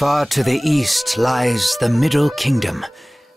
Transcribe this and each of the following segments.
Far to the east lies the Middle Kingdom,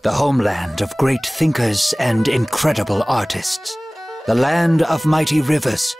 the homeland of great thinkers and incredible artists. The land of mighty rivers,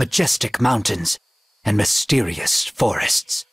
majestic mountains, and mysterious forests.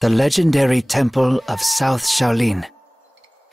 The legendary temple of South Shaolin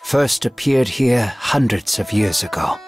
first appeared here hundreds of years ago.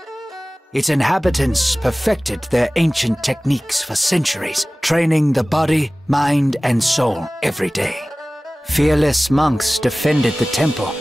Its inhabitants perfected their ancient techniques for centuries, training the body, mind, and soul every day. Fearless monks defended the temple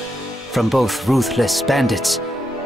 from both ruthless bandits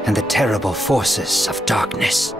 and the terrible forces of darkness.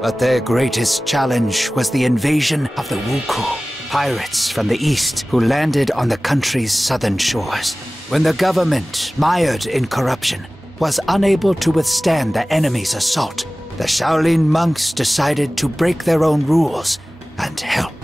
But their greatest challenge was the invasion of the Wokou, pirates from the east who landed on the country's southern shores. When the government, mired in corruption, was unable to withstand the enemy's assault, the Shaolin monks decided to break their own rules and help.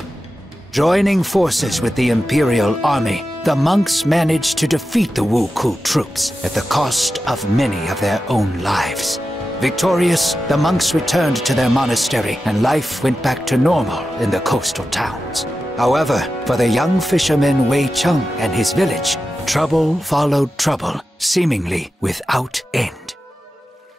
Joining forces with the Imperial Army, the monks managed to defeat the Wokou troops at the cost of many of their own lives. Victorious, the monks returned to their monastery and life went back to normal in the coastal towns. However, for the young fisherman Wei Cheng and his village, trouble followed trouble, seemingly without end.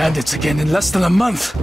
Bandits again in less than a month.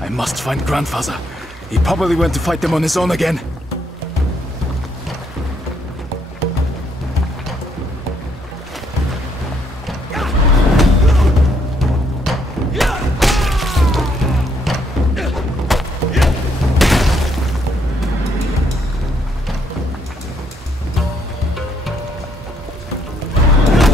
I must find grandfather. He probably went to fight them on his own again.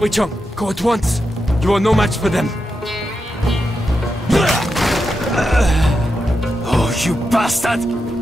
Wei Cheng, go at once. You are no match for them. Oh, you bastard!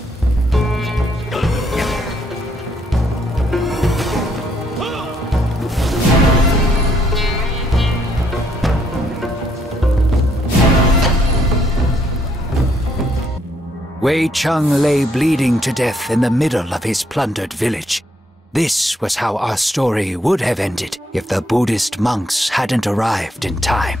Wei Cheng lay bleeding to death in the middle of his plundered village. This was how our story would have ended if the Buddhist monks hadn't arrived in time.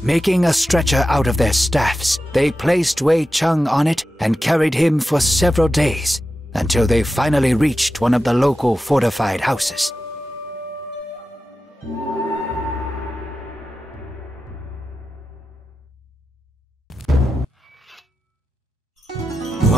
Making a stretcher out of their staffs, they placed Wei Cheng on it and carried him for several days until they finally reached one of the local fortified houses.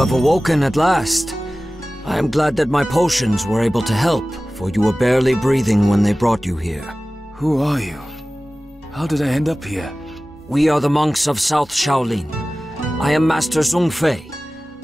Have awoken at last. I am glad that my potions were able to help, for you were barely breathing when they brought you here. Who are you? How did I end up here? We are the monks of South Shaolin. I am Master Zhong Fei.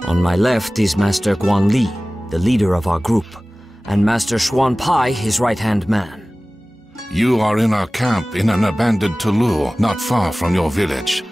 On my left is Master Guan Li, the leader of our group, and Master Xuan Pai, his right-hand man. You are in our camp in an abandoned Tulou, not far from your village.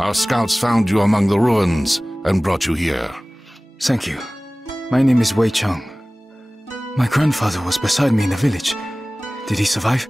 Our scouts found you among the ruins and brought you here. Thank you. My name is Wei Cheng. My grandfather was beside me in the village. Did he survive?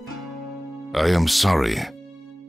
I am sorry.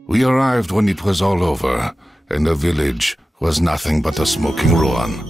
We arrived when it was all over, and the village was nothing but a smoking ruin.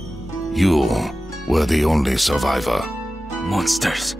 You were the only survivor. Monsters.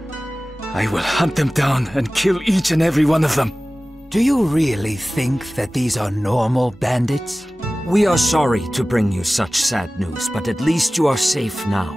I will hunt them down and kill each and every one of them. Do you really think that these are normal bandits? We are sorry to bring you such sad news, but at least you are safe now.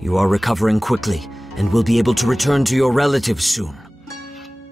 You are recovering quickly and will be able to return to your relatives soon.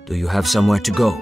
Do you have somewhere to go?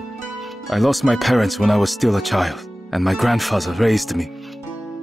I lost my parents when I was still a child, and my grandfather raised me.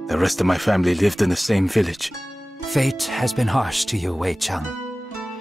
The rest of my family lived in the same village. Fate has been harsh to you, Wei Cheng.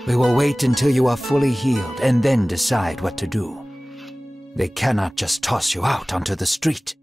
We will wait until you are fully healed and then decide what to do. They cannot just toss you out onto the street.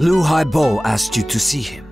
Lu Haibo asked you to see him.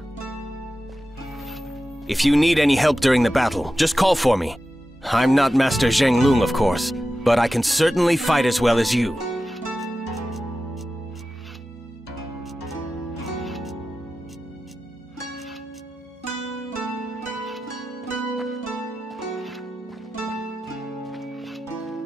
If you need any help during the battle, just call for me. I'm not Master Zheng Lung, of course, but I can certainly fight as well as you.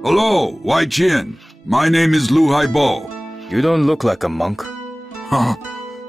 Hello, Wai Jin. My name is Lu Haibo. You don't look like a monk. Huh,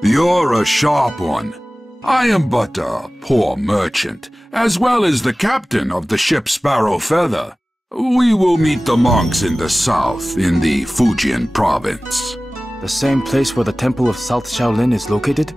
you're a sharp one. I am but a poor merchant, as well as the captain of the ship Sparrow Feather. We will meet the monks in the south, in the Fujian province. The same place where the Temple of South Shaolin is located?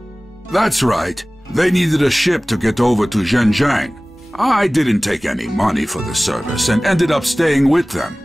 That's right. They needed a ship to get over to Zhejiang. I didn't take any money for the service and ended up staying with them.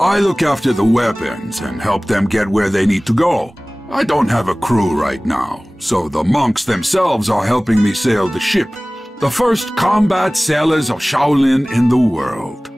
I look after the weapons and help them get where they need to go. I don't have a crew right now, so the monks themselves are helping me sail the ship. The first combat sailors of Shaolin in the world.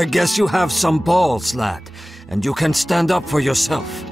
I guess you have some balls, lad, and you can stand up for yourself.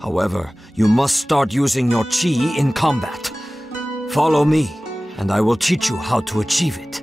However, you must start using your chi in combat. Follow me, and I will teach you how to achieve it.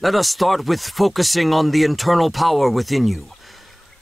Let us start with focusing on the internal power within you.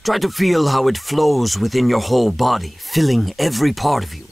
Try to feel how it flows within your whole body, filling every part of you.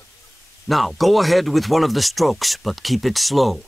Now, go ahead with one of the strokes, but keep it slow.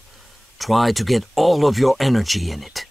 Try to get all of your energy in it.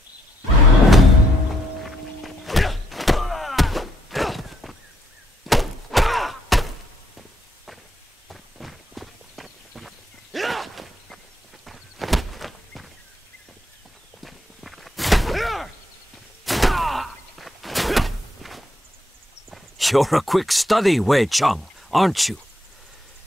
You're a quick study, Wei Cheng, aren't you?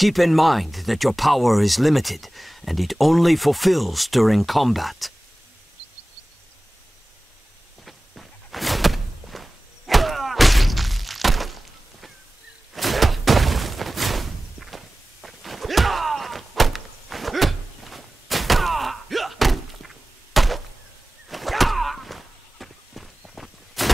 Keep in mind that your power is limited, and it only fulfills during combat.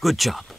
Good job.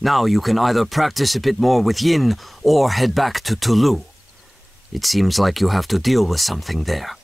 Now you can either practice a bit more with Yin or head back to Tulou. It seems like you have to deal with something there.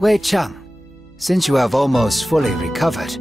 Wei Cheng, since you have almost fully recovered,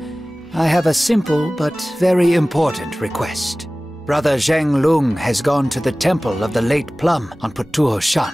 I have a simple but very important request. Brother Zheng Lung has gone to the temple of the late Plum on Putuo Shan.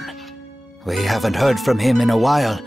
We haven't heard from him in a while,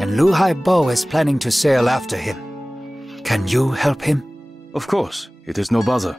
and Lu Hai Bo is planning to sail after him. Can you help him? Of course, it is no bother.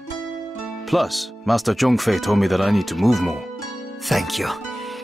Plus, Master Zhongfei told me that I need to move more. Thank you.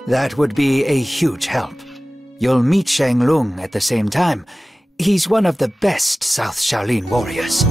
That would be a huge help. You'll meet Shang Lung at the same time. He's one of the best South Shaolin warriors.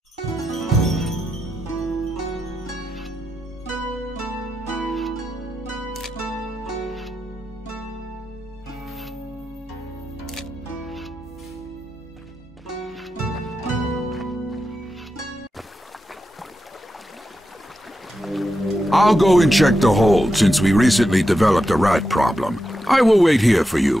I'll go and check the hold since we recently developed a rat problem. I will wait here for you.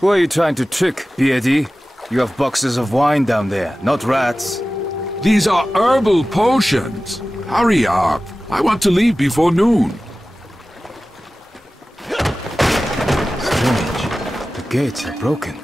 Who are you trying to trick, BAD? You have boxes of wine down there, not rats. These are herbal potions. Hurry up. I want to leave before noon. Strange. The gates are broken.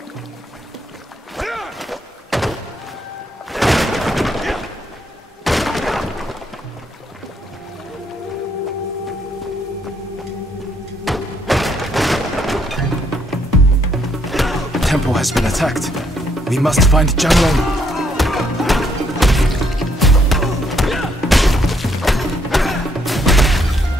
We must find Jianglong. We've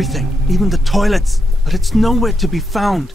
everything, even the toilets, but it's nowhere to be found.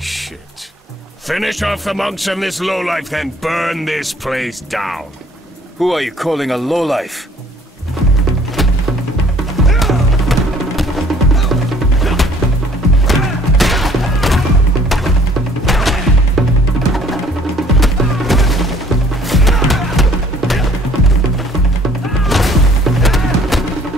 Shit. Finish off the monks and this lowlife, then burn this place down. Who are you calling a lowlife?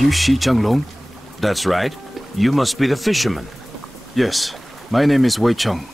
You Shi Changlong? That's right. You must be the fisherman. Yes, my name is Wei Cheng.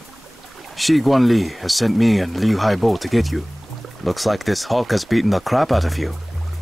Shi Guanli has sent me and Liu Haibo to get you. Looks like this Hulk has beaten the crap out of you.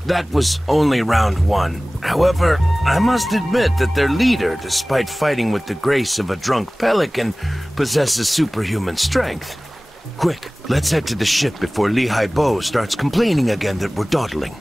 That was only round one. However, I must admit that their leader, despite fighting with the grace of a drunk pelican, possesses superhuman strength. Quick, let's head to the ship before Li Haibo starts complaining again that we're dawdling.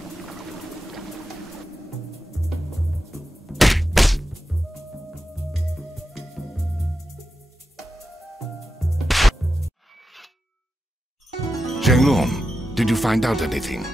Find out anything?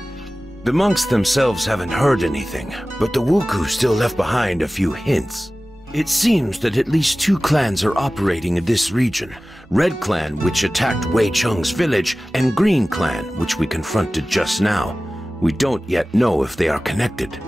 The monks themselves haven't heard anything, but the Wokou still left behind a few hints. It seems that at least two clans are operating in this region. Red Clan, which attacked Wei Cheng's village, and Green Clan, which we confronted just now. We don't yet know if they are connected.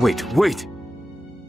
Wait, wait!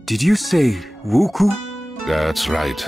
Did you say Wokou? That's right.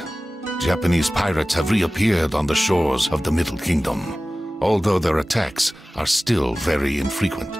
Japanese pirates have reappeared on the shores of the Middle Kingdom, although their attacks are still very infrequent.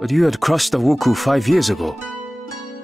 But you had crushed the Wokou five years ago.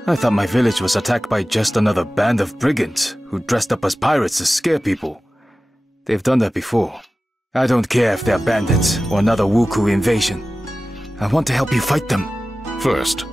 I thought my village was attacked by just another band of brigands who dressed up as pirates to scare people. They've done that before. I don't care if they're bandits or another Wokou invasion. I want to help you fight them. First,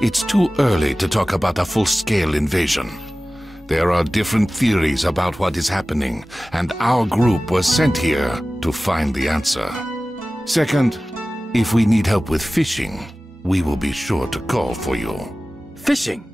it's too early to talk about a full-scale invasion. There are different theories about what is happening, and our group was sent here to find the answer. Second, if we need help with fishing, we will be sure to call for you. Fishing?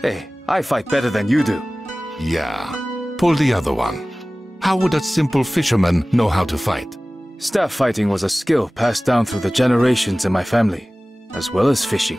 Hey, I fight better than you do. Yeah, pull the other one. How would a simple fisherman know how to fight? Staff fighting was a skill passed down through the generations in my family, as well as fishing.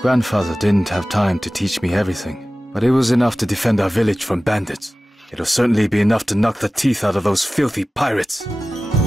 Grandfather didn't have time to teach me everything, but it was enough to defend our village from bandits. It'll certainly be enough to knock the teeth out of those filthy pirates.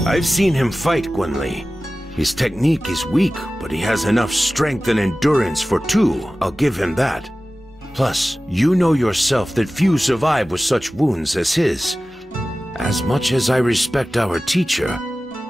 I've seen him fight, Guanli. His technique is weak, but he has enough strength and endurance for two, I'll give him that. Plus, you know yourself that few survive with such wounds as his. As much as I respect our teacher,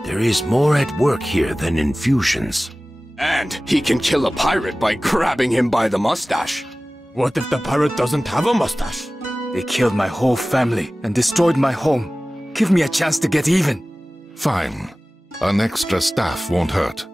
there is more at work here than infusions. And he can kill a pirate by grabbing him by the mustache. What if the pirate doesn't have a mustache? They killed my whole family and destroyed my home. Give me a chance to get even. Fine. An extra staff won't hurt.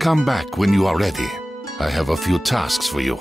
Come back when you are ready. I have a few tasks for you.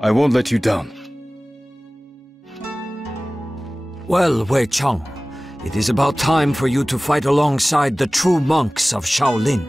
I won't let you down. Well, Wei Cheng, it is about time for you to fight alongside the true monks of Shaolin.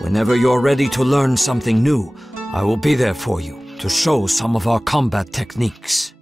Whenever you're ready to learn something new, I will be there for you to show some of our combat techniques.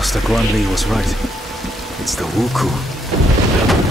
Master Guan Li was right. It's the Wokou.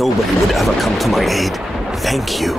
Nobody would ever come to my aid. Thank you.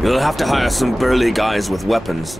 You'll have to hire some burly guys with weapons.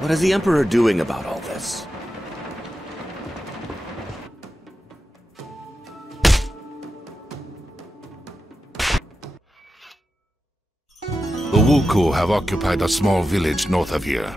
What is the Emperor doing about all this? The Wokou have occupied a small village north of here.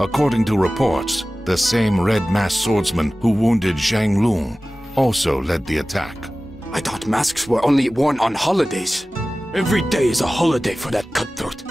According to reports, the same red masked swordsman who wounded Zhang Lung also led the attack. I thought masks were only worn on holidays. Every day is a holiday for that cutthroat.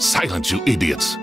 Silence, you idiots!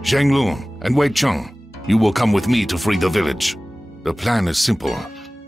Zhang Lung and Wei Cheng, you will come with me to free the village. The plan is simple.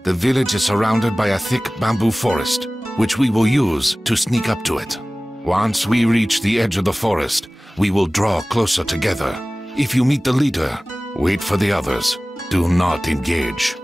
The village is surrounded by a thick bamboo forest, which we will use to sneak up to it. Once we reach the edge of the forest, we will draw closer together. If you meet the leader, wait for the others. Do not engage.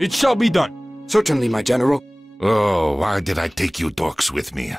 It shall be done. Certainly, my general. Oh, why did I take you dorks with me?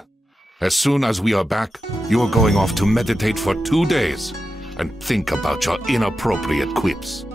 As soon as we are back, you're going off to meditate for two days and think about your inappropriate quips.